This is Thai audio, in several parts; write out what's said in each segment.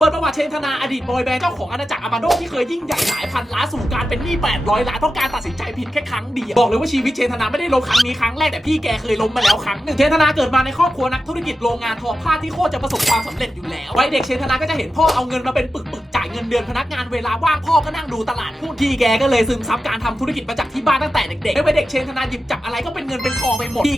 เปิดประวัติเชนธนาอดีตบอยแบนด์เจ้าของอาณาจักรอามาโดที่เคยยิ่งใหญ่หลายพันล้านสู่การเป็นหนี้800 ล้านเพราะการตัดสินใจผิดแค่ครั้งเดียว บอกเลยว่าชีวิตเชนธนาไม่ได้ล้มครั้งนี้ครั้งแรกแต่พี่แกเคยล้มมาแล้วครั้งหนึ่งเชนธนาเกิดมาในครอบครัวนักธุรกิจโรงงานทอผ้าที่โคตรจะประสบความสำเร็จอยู่แล้ววัยเด็กเชนธนาก็จะเห็นพ่อเอาเงินมาเป็นปึกๆจ่ายเงินเดือนพนักงานเวลาว่างพ่อก็นั่งดูตลาดหุ้นพี่แกก็เลยซึมซับการทำธุรกิจมาจากที่บ้านตั้งแต่เด็กๆในวัยเด็กเชนธนาหยิบจับอะไรก็เป็นเงินเป็นทองไปหมดพี่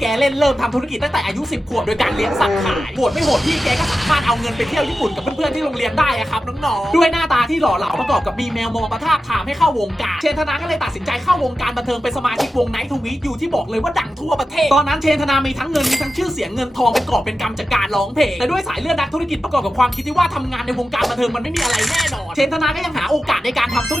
แกเล่นเริ่มทำธุรกิจตั้งแต่อายุ 10 ขวบโดยการเลี้ยงสัตว์ขายโหดไม่โหดพี่แกก็สามารถเอาเงินไปเที่ยวญี่ปุ่นกับเพื่อนๆที่โรงเรียนได้อะครับน้องๆด้วยหน้าตาที่หล่อเหลาประกอบกับมีแมวมองประทาบถามให้เข้าวงการเชนธนาก็เลยตัดสินใจเข้าวงการบันเทิงเป็นสมาชิกวงไนท์ทวีอยู่ที่บอกเลยว่าดังทั่วประเทศ ตอนนั้นเชนธนามีทั้งเงินมีทั้งชื่อเสียงเงินทองเป็นกอบเป็นกำจากการร้องเพลงแต่ด้วยสายเลือดนักธุรกิจประกอบกับความคิดที่ว่าทำงานในวงการบันเทิงมันไม่มีอะไรแน่นอนเชนธนาก็ยังหาโอกาสในการทำธุร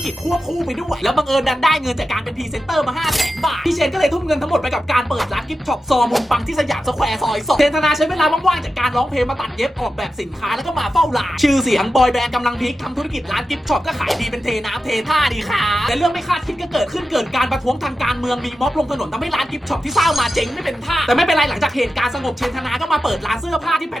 กิจควบคู่ไปด้วยแล้วบังเอิญดันได้เงินจากการเป็นพรีเซนเตอร์มา5 0 0 0 0 0บาทพี่เชนก็เลยทุ่มเงินทั้งหมดไปกับการเปิดร้านกิฟต์ช็อปซอมุมปังที่สยามสแควร์ซอยสองเชนธนาใช้เวลาว่างๆจากการร้องเพลงมาตัดเย็บออกแบบสินค้าแล้วก็มาเฝ้าร้านชื่อเสียงบอยแบนด์กำลังพีคทำธุรกิจร้านกิฟต์ช็อปก็ขายดีเป็นเทน้ำเทท่าดีค่ะแต่เรื่องไม่คาดคิดก็เกิดขึ้นเกิดการประท้วงทางการเมืองมีม็อบลงถนนทำให้ร้านกิฟต์ช็อปที่สร้างมาเจ๊งไม่เป็นท่าแต่ไม่เป็นไรหลังจากเหตุการณ์สงบเชนธนาก็มาเปิดร้านเสื้อผ้าที่แพท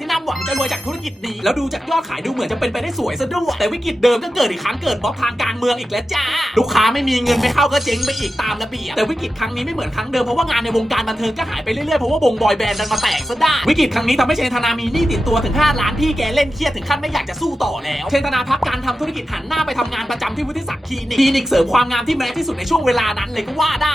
ที่นำหวังจะรวยจากธุรกิจนี้แล้วดูจากยอดขายดูเหมือนจะเป็นไปได้สวยซะด้วยแต่วิกฤตเดิมก็เกิดอีกครั้งเกิดม็อบทางการเมืองอีกแล้วจ้าลูกค้าไม่มีเงินไม่เข้าก็เจ๊งไปอีกตามระเบียบแต่วิกฤตครั้งนี้ไม่เหมือนครั้งเดิมเพราะว่างานในวงการบันเทิงก็หายไปเรื่อยๆเพราะว่าวงบอยแบนด์ดันมาแตกซะได้วิกฤตครั้งนี้ทำให้เชนธนามีหนี้ติดตัวถึง5ล้านพี่แกเล่นเครียดถึงขั้นไม่อยากจะสู้ต่อแล้วเชนธนาพักการทำธุรกิจหันหน้าไปทำงานประจำที่วุฒิศักดิ์คลินิกคลินิกเสริมความงามที่แมสที่สุดในช่วงเวลานั้นเลยก็ว่าได้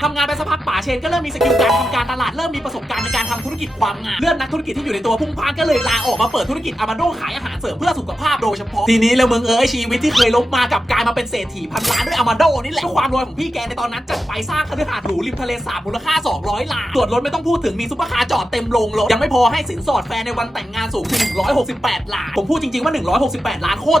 ทำงานไปสักพักป่าเชนก็เริ่มมีสกิลการทำการตลาดเริ่มมีประสบการณ์ในการทำธุรกิจความงามเลื่อนนักธุรกิจที่อยู่ในตัวพุ่งพานก็เลยลาออกมาเปิดธุรกิจอามาโดขายอาหารเสริมเพื่อสุขภาพโดยเฉพาะทีนี้แล้วมึงเอ๋ยชีวิตที่เคยล้มมากับกลายมาเป็นเศรษฐีพันล้านด้วยอามาโดนี่แหละความรวยของพี่แกในตอนนั้นจัดไปสร้างคฤหาสน์หรูริมทะเลสาบมูลค่า 200ล้านส่วนรถไม่ต้องพูดถึงมีซุปเปอร์คาร์จอดเต็มโรงรถยังไม่พอให้สินสอดแฟนในวันแต่งงานสูงถึง168ล้านผมพูดจริงๆว่า 168 8 ล้านโคตร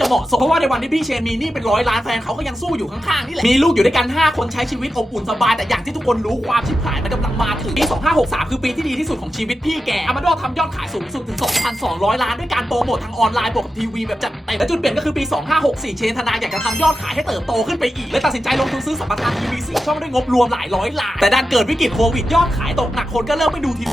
จะเหมาะสมเพราะว่าในวันที่พี่เชนมีหนี่เป็นร้อยล้านแฟนเขาก็ยังสู้อยู่ข้างๆนี่แหละมีลูกอยู่ด้วยกัน 5 คนใช้ชีวิตอบอุ่นสบายแต่อย่างที่ทุกคนรู้ความชิบหายมันกำลังมาถึงปี 2563 คือปีที่ดีที่สุดของชีวิตพี่แกอามาโดทำยอดขายสูงสุดถึง 2,200 ล้านด้วยการโปรโมททางออนไลน์บวกกับทีวีแบบจัดเต็มและจุดเปลี่ยนก็คือปี 2564 เชนธนาอยากจะทำยอดขายให้เติบโตขึ้นไปอีกเลยตัดสินใจลงทุนซื้อสัมปทานทีวีสี่ช่องด้วยงบรวมหลายร้อยล้านแต่ดันเกิดวิกฤตโควิดยอดขายตกหนักคนก็เริ่มไม่ดูที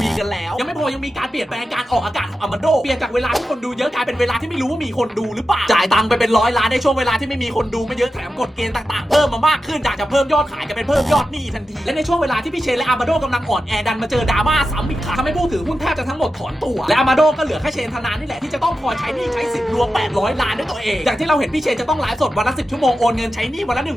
วีกันแล้ว ยังไม่พอยังมีการเปลี่ยนแปลงการออกอากาศของอามาโดเปลี่ยนจากเวลาที่คนดูเยอะกลายเป็นเวลาที่ไม่รู้ว่ามีคนดูหรือเปล่า จ่ายตังค์ไปเป็นร้อยล้านในช่วงเวลาที่ไม่มีคนดูไม่เยอะแถมกฎเกณฑ์ต่างๆ เพิ่มมามากขึ้นจากจะเพิ่มยอดขายกลายเป็นเพิ่มยอดหนี้ทันที และในช่วงเวลาที่พี่เชนและอามาโดกำลังอ่อนแอดันมาเจอดราม่าซ้ำอีกครั้งทำให้ผู้ถือหุ้นแทบจะทั้งหมดถอนตัว และอามาโดก็เหลือแค่เชนธนานี่แหละที่จะต้องคอยใช้หนี้ใช้สินรวม800 ล้านด้วยตัวเอง อย่างที่เราเห็นพี่เชนจะต้องไลฟ์สดวันละ10ชั่วโมงโอนเงินใช้หนี้วันละ1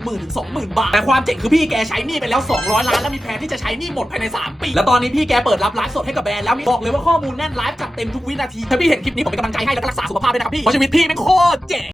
0,000ถึง20,000 บาท แต่ความเจ๋งคือพี่แกใช้หนี้ไปแล้ว 200 ล้านแล้วมีแผนที่จะใช้หนี้หมดภายใน 3 ปี แล้วตอนนี้พี่แกเปิดรับไลฟ์สดให้กับแบรนด์แล้วมีบอกเลยว่าข้อมูลแน่นไลฟ์จัดเต็มทุกวินาทีถ้าพี่เห็นคลิปนี้ผมเป็นกำลังใจให้แล้วก็รักษาสุขภาพด้วยนะครับพี่เพราะชีวิตพี่เป็นโคตรเจ๋ง